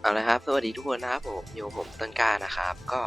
เอาละครับ สวัสดีทุกคนนะครับผมอยู่กับผมต้นกล้านะครับ ก็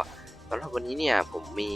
สำหรับวันนี้เนี่ยผมมี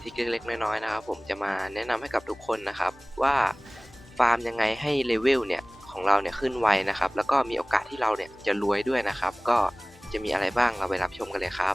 ทริคเล็กๆน้อยๆนะครับ ผมจะมาแนะนำให้กับทุกคนนะครับ ว่าฟาร์มยังไงให้เลเวลเนี่ยของเราเนี่ยขึ้นไวนะครับ แล้วก็มีโอกาสที่เราเนี่ยจะรวยด้วยนะครับ ก็จะมีอะไรบ้างเราไปรับชมกันเลยครับ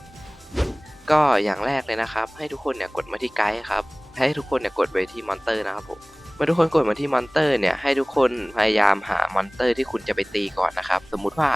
ก็อย่างแรกเลยนะครับ ให้ทุกคนเนี่ยกดมาที่ไกด์ครับให้ทุกคนเนี่ยกดไปที่มอนเตอร์นะครับผมเมื่อทุกคนกดมาที่มอนเตอร์เนี่ยให้ทุกคนพยายามหามอนเตอร์ที่คุณจะไปตีก่อนนะครับ สมมุติว่า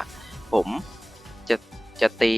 ผม จะตี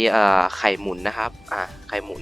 ไข่หมุนนะครับอ่าไข่หมุน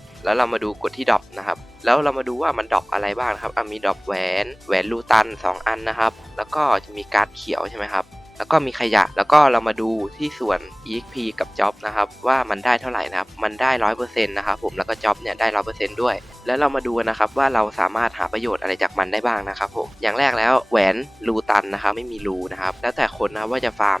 แล้วเรามาดูกดที่ดรอปนะครับ แล้วเรามาดูว่ามันดรอปอะไรบ้างครับอะมีดรอปแหวน แหวนลูตัน 2 อันนะครับ แล้วก็จะมีการ์ดเขียวใช่ไหมครับ แล้วก็มีขยะ แล้วก็เรามาดูที่ส่วน exp กับ job นะครับ ว่ามันได้เท่าไหร่นะครับ มันได้ร้อยเปอร์เซ็นต์นะครับผม แล้วก็ job เนี่ยได้ร้อยเปอร์เซ็นต์ด้วย แล้วเรามาดูกันนะครับว่าเราสามารถหาประโยชน์อะไรจากมันได้บ้างนะครับผมอย่างแรกแล้วแหวนรูตันนะครับไม่มีรูนะครับแล้วแต่คนนะว่าจะฟาร์ม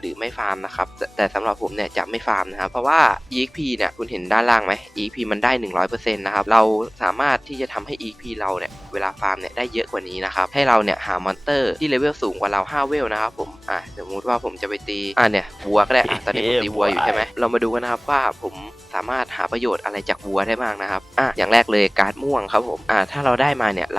หรือไม่ฟาร์มนะครับแต่แต่สำหรับผมเนี่ยจะไม่ฟาร์มนะครับเพราะว่า exp เนี่ยคุณเห็นด้านล่างไหม exp มันได้ 100%นะครับเราสามารถที่จะทำให้ exp เราเนี่ยเวลาฟาร์มเนี่ยได้เยอะกว่านี้นะครับให้เราเนี่ยหามอนเตอร์ที่เลเวลสูงกว่าเรา5เวลนะครับผมอะสมมติว่าผมจะไปตีอะเนี่ยวัวก็ได้อะตอนนี้ผมตีวัวอยู่ใช่ไหมเรามาดูกันนะครับว่าผมสามารถหาประโยชน์อะไรจากวัวได้บ้างนะครับอะอย่างแรกเลยการดม่วงครับผมอ่าถ้าเราได้มาเนี่ยเ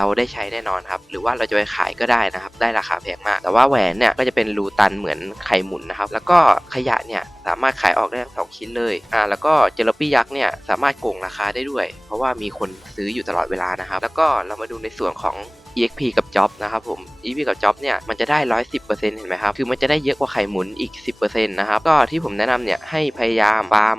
ราได้ใช้แน่นอนครับ หรือว่าเราจะไปขายก็ได้นะครับ ได้ราคาแพงมาก แต่ว่าแหวนเนี่ยก็จะเป็นรูตันเหมือนไข่หมุนนะครับ แล้วก็ขยะเนี่ย สามารถขายออกได้ทั้งสองชิ้นเลยอ่าแล้วก็เจลปี้ยักษ์เนี่ยสามารถโกงราคาได้ด้วย เพราะว่ามีคนซื้ออยู่ตลอดเวลานะครับ แล้วก็เรามาดูในส่วนของ exp กับ job นะครับผม exp กับ job เนี่ยมันจะได้ 110%เห็นไหมครับ คือมันจะได้เยอะกว่าไข่หมุนอีก 10%นะครับ ก็ที่ผมแนะนำเนี่ยให้พยายามฟาร์ม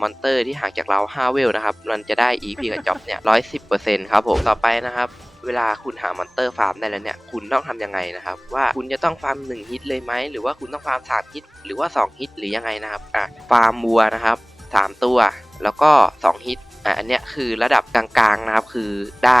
มอนเตอร์ที่ห่างจากเรา 5 เวลนะครับ มันจะได้ exp กับ job เนี่ย110%ครับผม ต่อไปนะครับ เวลาคุณหามอนเตอร์ฟาร์มได้แล้วเนี่ยคุณต้องทำยังไงนะครับ ว่าคุณจะต้องฟาร์ม1ฮิตเลยไหมหรือว่าคุณต้องฟาร์ม3ฮิตหรือว่า 2 ฮิตหรือยังไงนะครับอะฟาร์มวัวนะครับ 3 ตัว แล้วก็ 2 ฮิตอะอันเนี้ยคือระดับกลางๆนะครับคือได้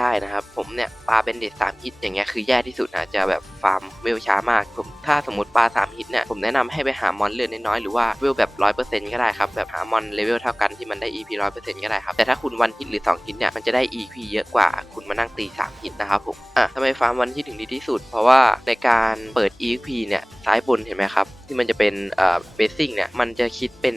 ได้นะครับ ผมเนี่ยปลาเป็นเด็ดสามฮิตอย่างเงี้ยคือแย่ที่สุดนะจะแบบฟาร์มเวลช้ามากผมถ้าสมมติปลาสามฮิตเนี่ยผมแนะนำให้ไปหามอนเลือดน้อยๆหรือว่าเวลแบบร้อยเปอร์เซ็นต์ก็ได้ครับแบบหามอนเลเวลเท่ากันที่มันได้ EP ร้อยเปอร์เซ็นต์ก็ได้ครับแต่ถ้าคุณวันฮิตหรือสองฮิตเนี่ยมันจะได้ EP เยอะกว่าคุณมานั่งตีสามฮิตนะครับผมอะทำไมฟาร์มวันฮิตถึงดีที่สุด เพราะว่าในการเปิด EP เนี่ยซ้ายบนเห็นไหมครับที่มันจะเป็นเอ่อเบสซิ่งเนี่ยมันจะคิดเป็น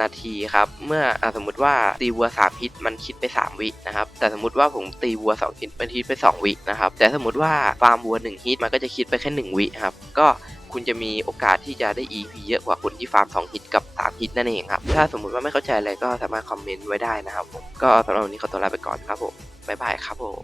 นาทีครับเมื่ออสมมติว่าตีวัว3ฮิตมันคิดไป 3 วินะครับแต่สมมติว่าผมตีวัว2ฮิตมันคิดไป 2 วินะครับ แต่สมมติว่าฟาร์มวัว1ฮิตมันก็จะคิดไปแค่ 1 วิครับ ก็คุณจะมีโอกาสที่จะได้ EP เยอะกว่าคนที่ฟาร์ม 2 ฮิตกับ 3 ฮิตนั่นเองครับ ถ้าสมมติว่าไม่เข้าใจอะไรก็สามารถคอมเมนต์ไว้ได้นะครับผม ก็สำหรับวันนี้ขอตัวลาไปก่อนครับผม บ๊ายบายครับผม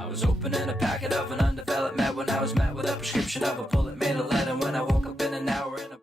I was opening a packet of an undeveloped med when I was met with a prescription of a bullet made of lead. And when I woke up, in an hour in a